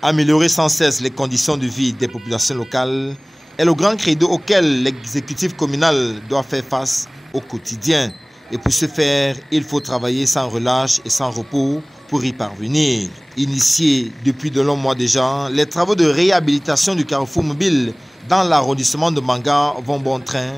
Améliorer sans cesse les conditions de vie des populations locales est le grand credo auquel l'exécutif communal doit faire face au quotidien. Et pour ce faire, il faut travailler sans relâche et sans repos pour y parvenir. Initiés depuis de longs mois déjà, les travaux de réhabilitation du carrefour mobile dans l'arrondissement de Manga vont bon train,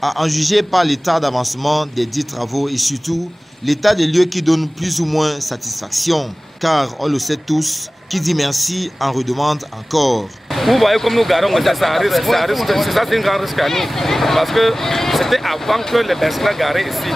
à en juger par l'état d'avancement des dix travaux et surtout l'état des lieux qui donne plus ou moins satisfaction. Car on le sait tous, qui dit merci en redemande encore. Vous voyez comme nous garons, ça, ça risque, ça risque, ça c'est un grand risque à nous. Parce que c'était avant que les personnes garées ici.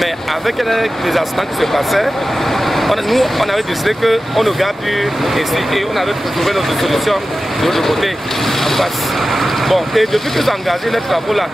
Mais avec les accidents qui se passaient, nous, on avait décidé qu'on ne garde plus ici et on avait trouvé notre solution de l'autre côté, en face. Bon, et depuis que j'ai engagé les travaux là,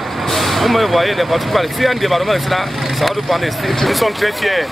vous me voyez, les voitures parlent. A un développement ici là, ça va nous prendre ici. Nous sommes très fiers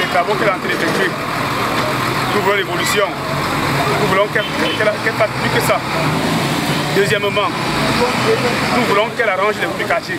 des travaux qu'il a d'effectuer. Nous voulons l'évolution. Nous voulons qu'elle qu fasse plus que ça. Deuxièmement, nous voulons qu'elle arrange les routes du quartier.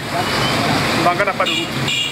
Banga n'a pas de route.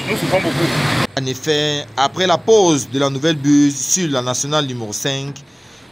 Nous souffrons beaucoup. En effet, après la pause de la nouvelle buse sur la nationale numéro 5,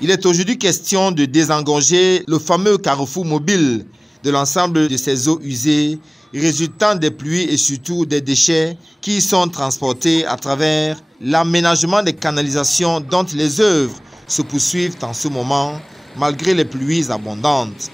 il est aujourd'hui question de désengorger le fameux carrefour mobile de l'ensemble de ces eaux usées résultant des pluies et surtout des déchets qui sont transportés à travers l'aménagement des canalisations dont les œuvres se poursuivent en ce moment malgré les pluies abondantes.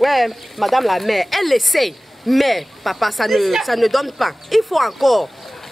Ouais, madame la mère, elle essaie, mais papa, ça ne, ça ne donne pas. Il faut encore.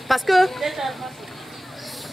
Parce que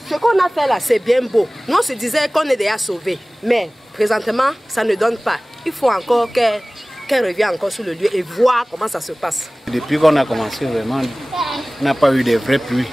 ce qu'on a fait là, c'est bien beau. Nous, on se disait qu'on est déjà sauvés. Mais présentement, ça ne donne pas. Il faut encore qu'elle qu'elle revienne encore sur le lieu et voir comment ça se passe. Depuis qu'on a commencé, vraiment, on n'a pas eu de vraies pluies.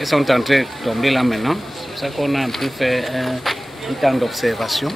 Elles sont en train de tomber là maintenant. C'est pour ça qu'on a un peu fait un, un temps d'observation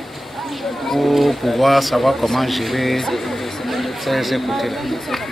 pour pouvoir savoir comment gérer ces, ces côtés-là.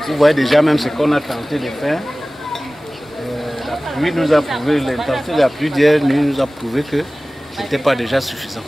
Vous voyez déjà même ce qu'on a tenté de faire. Euh, la pluie nous a prouvé, l'intensité de la pluie d'hier nous a prouvé que ce n'était pas déjà suffisant.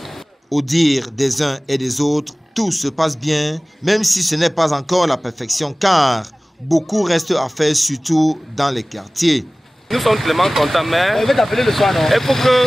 Au dire des uns et des autres, tout se passe bien, même si ce n'est pas encore la perfection, car beaucoup reste à faire, surtout dans les quartiers. Nous sommes tellement contents, mais Il t'appeler le soir, non? il faut que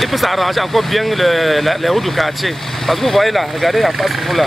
il faut s'arranger encore bien le, la, les routes du quartier. Parce que vous voyez là, regardez en face de vous là,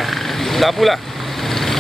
là-bas là.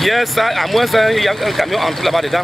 Hier, ça, à moins ça, il y a un camion entre là-bas dedans.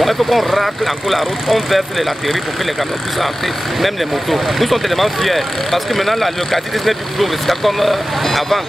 Bon, il faut qu'on racle encore la route, on verse les latérales pour que les camions puissent entrer, même les motos. Nous sommes tellement fiers parce que maintenant la localité n'est plus trop risquée comme euh, avant.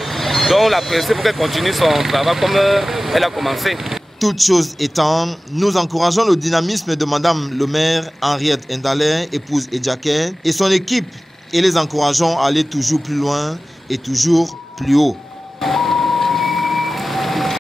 Donc la presse pour qu'elle continue son travail comme euh, elle a commencé. Toutes choses étant, nous encourageons le dynamisme de Madame le maire Henriette Endalin, épouse Edjaké, et son équipe, et les encourageons à aller toujours plus loin et toujours plus haut.